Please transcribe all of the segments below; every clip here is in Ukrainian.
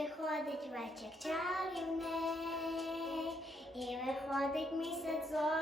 Приходить вечір чарівний і виходить місяць зоряний.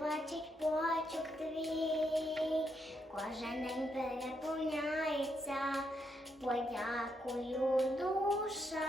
бачить почок твій, кожен день переповняється, подякую душа,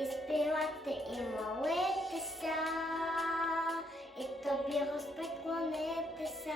і співати, і молитися, і тобі Господь клонитися,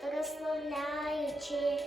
прославляючи.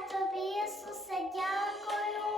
тобі, Ісусе, дякую.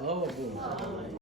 胳不